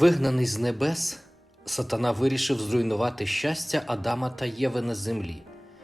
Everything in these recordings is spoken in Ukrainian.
Вигнаний з небес, сатана вирішив зруйнувати щастя Адама та Єви на землі,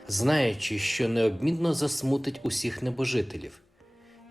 знаючи, що неодмінно засмутить усіх небожителів.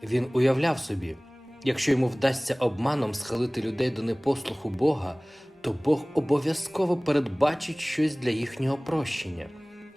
Він уявляв собі, якщо йому вдасться обманом схилити людей до непослуху Бога, то Бог обов'язково передбачить щось для їхнього прощення.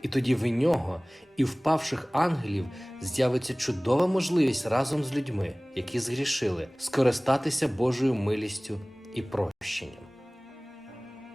І тоді в нього і впавших ангелів з'явиться чудова можливість разом з людьми, які згрішили, скористатися Божою милістю і прощенням.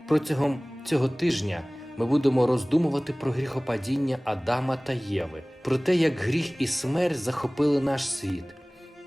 Протягом цього тижня ми будемо роздумувати про гріхопадіння Адама та Єви, про те, як гріх і смерть захопили наш світ,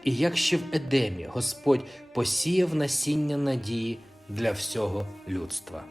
і як ще в Едемі Господь посіяв насіння надії для всього людства.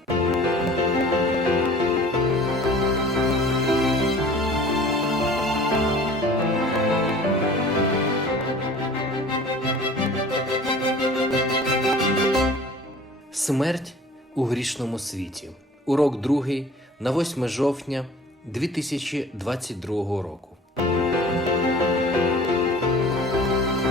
Смерть у грішному світі. Урок другий на 8 жовтня 2022 року.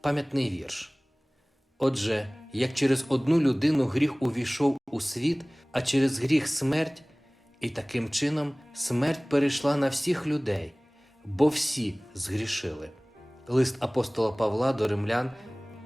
Пам'ятний вірш. Отже, як через одну людину гріх увійшов у світ, а через гріх смерть, і таким чином смерть перейшла на всіх людей, бо всі згрішили. Лист апостола Павла до римлян,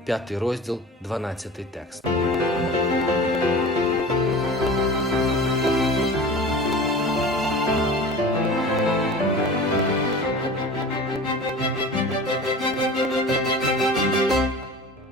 5 розділ, 12 текст.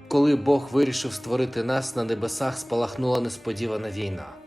Коли Бог вирішив створити нас на небесах, спалахнула несподівана війна.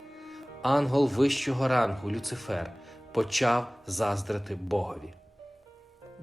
Ангел вищого рангу Люцифер почав заздрити Богові.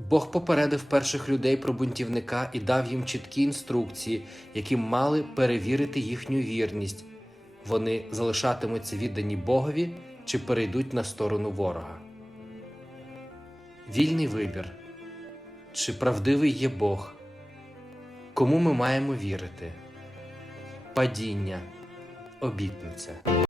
Бог попередив перших людей про бунтівника і дав їм чіткі інструкції, які мали перевірити їхню вірність. Вони залишатимуться віддані Богові чи перейдуть на сторону ворога. Вільний вибір. Чи правдивий є Бог? Кому ми маємо вірити? Падіння, обітниця.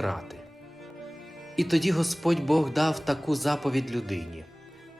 Обирати. І тоді Господь Бог дав таку заповідь людині: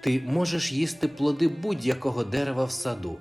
Ти можеш їсти плоди будь-якого дерева в саду,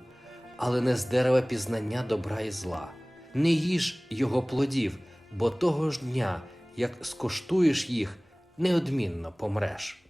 але не з дерева пізнання добра і зла. Не їж його плодів, бо того ж дня, як скоштуєш їх, неодмінно помреш.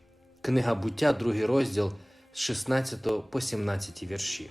Книга буття, другий розділ з 16 по 17 вірші.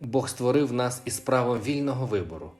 Бог створив нас із правом вільного вибору.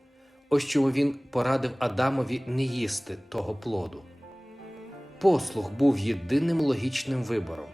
Ось чому він порадив Адамові не їсти того плоду. Послух був єдиним логічним вибором.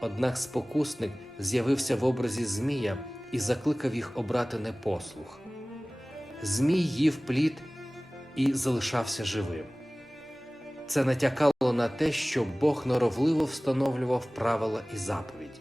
Однак спокусник з'явився в образі Змія і закликав їх обрати непослух. Змій їв плід і залишався живим. Це натякало на те, що Бог норовливо встановлював правила і заповіді.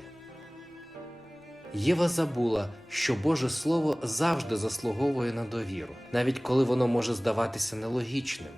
Єва забула, що Боже Слово завжди заслуговує на довіру, навіть коли воно може здаватися нелогічним.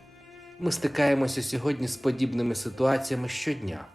Ми стикаємося сьогодні з подібними ситуаціями щодня.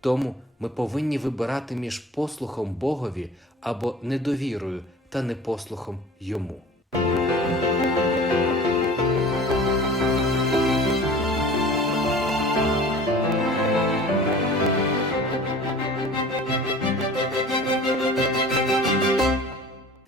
Тому ми повинні вибирати між послухом Богові або недовірою та непослухом йому.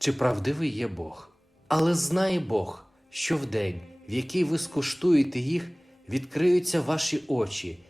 Чи правдивий є Бог? Але знає Бог, що в день, в який ви скуштуєте їх, відкриються ваші очі,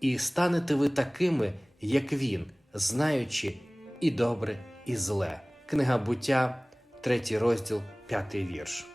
і станете ви такими, як Він, знаючи і добре, і зле. Книга буття, 3 розділ, 5 вірш.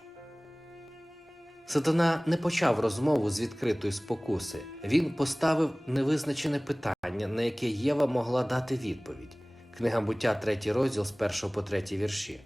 Сатана не почав розмову з відкритої спокуси. Він поставив невизначене питання, на яке Єва могла дати відповідь. Книга буття, 3 розділ з 1 по 3 вірші.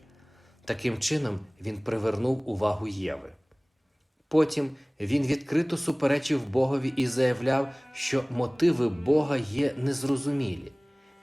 Таким чином він привернув увагу Єви. Потім він відкрито суперечив Богові і заявляв, що мотиви Бога є незрозумілі.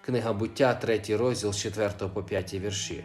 Книга буття, 3 розділ з 4 по 5 вірші.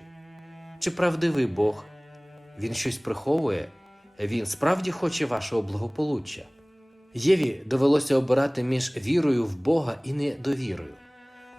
Чи правдивий Бог? Він щось приховує? Він справді хоче вашого благополуччя. Єві довелося обирати між вірою в Бога і недовірою.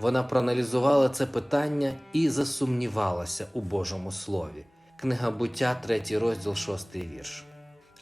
Вона проаналізувала це питання і засумнівалася у Божому Слові. Книга буття, 3 розділ, 6 вірш.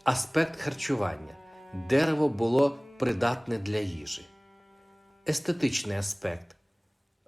Аспект харчування. Дерево було придатне для їжі. Естетичний аспект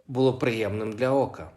було приємним для ока.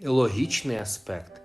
Логічний аспект.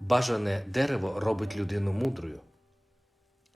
Бажане дерево робить людину мудрою.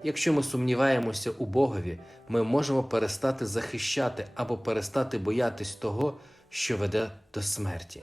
Якщо ми сумніваємося у Богові, ми можемо перестати захищати або перестати боятись того, що веде до смерті.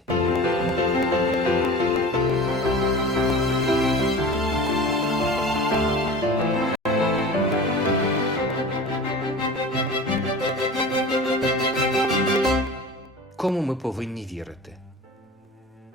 Повинні вірити?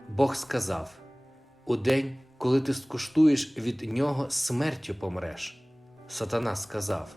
Бог сказав: у день, коли ти скуштуєш від нього, смертю помреш. Сатана сказав: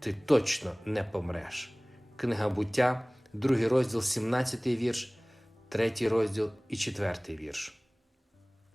Ти точно не помреш. Книга буття, 2 розділ, 17 вірш, 3 розділ і 4 вірш.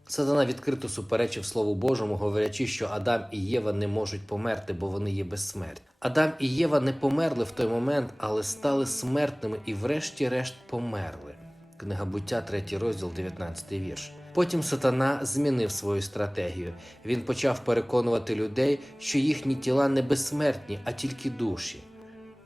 Сатана відкрито суперечив Слову Божому, говорячи, що Адам і Єва не можуть померти, бо вони є безсмертні. Адам і Єва не померли в той момент, але стали смертними і, врешті-решт, померли. Книга буття, 3 розділ, 19 вірш. Потім сатана змінив свою стратегію. Він почав переконувати людей, що їхні тіла не безсмертні, а тільки душі.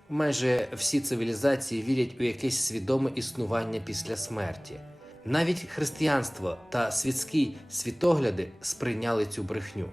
Майже всі цивілізації вірять у якесь свідоме існування після смерті. Навіть християнство та світські світогляди сприйняли цю брехню.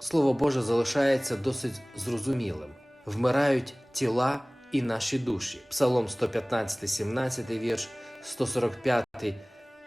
Слово Боже залишається досить зрозумілим. Вмирають тіла і наші душі. Псалом 115, 17 вірш, 145,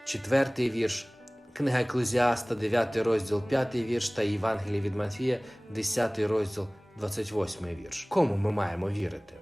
4 вірш, книга Еклезіаста, 9 розділ, 5 вірш та Євангеліє від Матфія, 10 розділ, 28 вірш. Кому ми маємо вірити?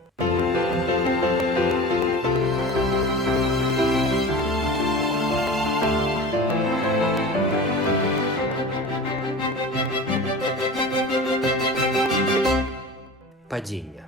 Падіння.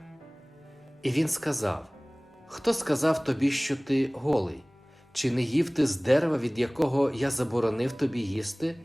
І він сказав: Хто сказав тобі, що ти голий? Чи не їв ти з дерева, від якого я заборонив тобі їсти?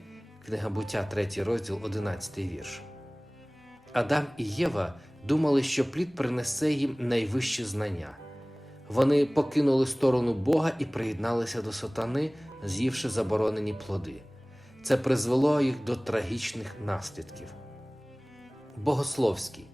Книга буття, 3 розділ, 11 вірш. Адам і Єва думали, що плід принесе їм найвищі знання. Вони покинули сторону Бога і приєдналися до сатани, з'ївши заборонені плоди. Це призвело їх до трагічних наслідків. Богословський.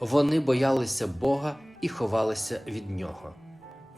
Вони боялися Бога і ховалися від нього.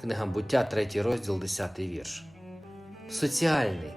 Книга буття, 3 розділ, 10 вірш. Соціальний.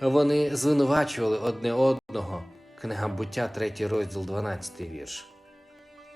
Вони звинувачували одне одного. Книга буття, 3 розділ, 12 вірш.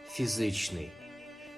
Фізичний.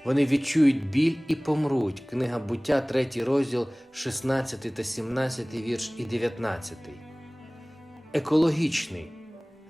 Вони відчують біль і помруть. Книга буття, 3 розділ, 16 та 17 вірш і 19. Екологічний.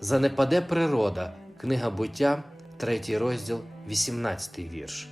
Занепаде природа. Книга буття, 3 розділ, 18 вірш.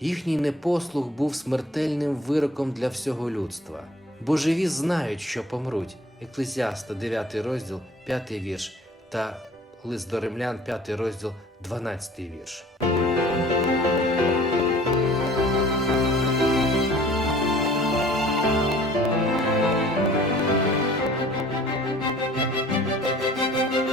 Їхній непослух був смертельним вироком для всього людства. Бо живі знають, що помруть. Еклезіаста, 9 розділ, 5 вірш та лист до римлян, 5 розділ, 12 вірш.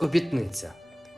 Обітниця.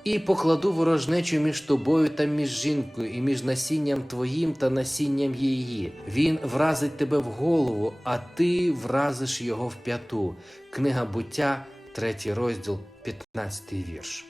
І покладу ворожнечу між тобою та між жінкою, і між насінням твоїм та насінням її. Він вразить тебе в голову, а ти вразиш його в п'яту. Книга буття, 3 розділ, 15 вірш.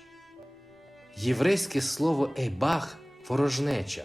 Єврейське слово ейбах ворожнеча.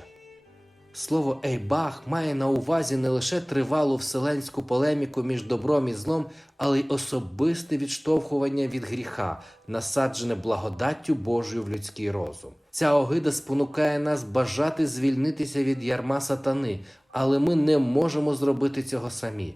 Слово ейбах має на увазі не лише тривалу вселенську полеміку між добром і злом, але й особисте відштовхування від гріха, насаджене благодаттю Божою в людський розум. Ця огида спонукає нас бажати звільнитися від ярма сатани, але ми не можемо зробити цього самі.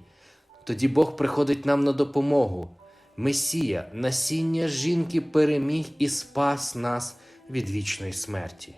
Тоді Бог приходить нам на допомогу. Месія, насіння жінки переміг і спас нас від вічної смерті.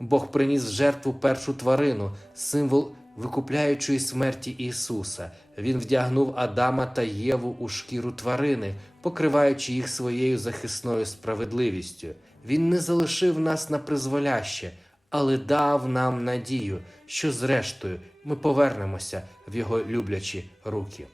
Бог приніс в жертву першу тварину, символ викупляючої смерті Ісуса. Він вдягнув Адама та Єву у шкіру тварини, покриваючи їх своєю захисною справедливістю. Він не залишив нас на призволяще, але дав нам надію, що зрештою ми повернемося в його люблячі руки.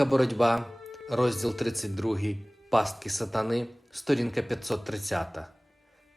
Велика боротьба, розділ 32, Пастки сатани, сторінка 530.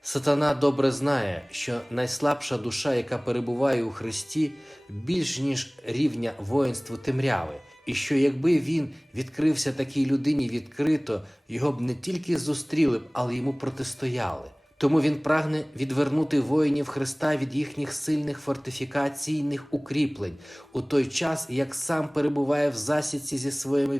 Сатана добре знає, що найслабша душа, яка перебуває у Христі, більш ніж рівня воїнству темряви, і що якби він відкрився такій людині відкрито, його б не тільки зустріли б, але йому протистояли. Тому він прагне відвернути воїнів Христа від їхніх сильних фортифікаційних укріплень у той час, як сам перебуває в засідці зі своїми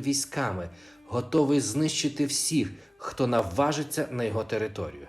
військами, готовий знищити всіх, хто наважиться на його територію.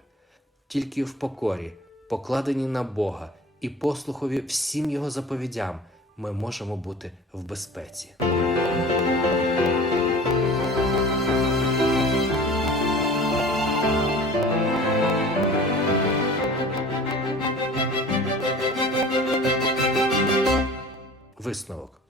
Тільки в покорі, покладені на Бога і послухові всім його заповідям, ми можемо бути в безпеці. Висновок.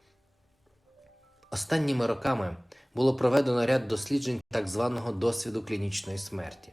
Останніми роками було проведено ряд досліджень так званого досвіду клінічної смерті.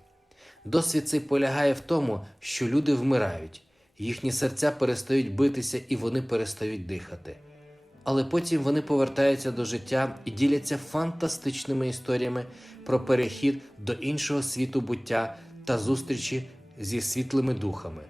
Досвід цей полягає в тому, що люди вмирають, їхні серця перестають битися і вони перестають дихати. Але потім вони повертаються до життя і діляться фантастичними історіями про перехід до іншого світу буття та зустрічі зі світлими духами.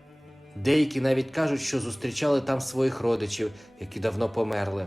Деякі навіть кажуть, що зустрічали там своїх родичів, які давно померли.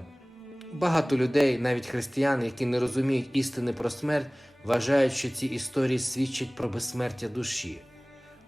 Багато людей, навіть християн, які не розуміють істини про смерть, вважають, що ці історії свідчать про безсмертя душі.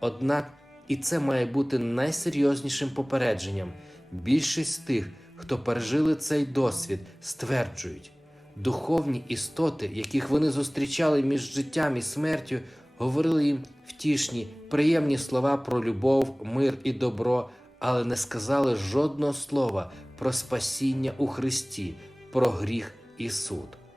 Однак і це має бути найсерйознішим попередженням. Більшість з тих, хто пережили цей досвід, стверджують, духовні істоти, яких вони зустрічали між життям і смертю, говорили їм втішні, приємні слова про любов, мир і добро, але не сказали жодного слова про спасіння у Христі, про гріх і суд.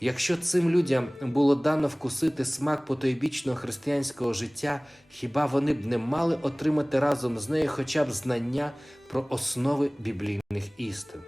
Якщо цим людям було дано вкусити смак потойбічного християнського життя, хіба вони б не мали отримати разом з нею хоча б знання про основи біблійних істин?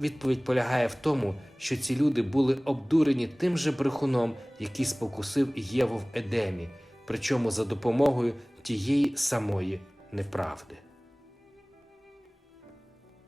Відповідь полягає в тому, що ці люди були обдурені тим же брехуном, який спокусив Єву в Едемі, причому за допомогою тієї самої неправди.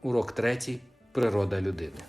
Урок третій. Природа людини.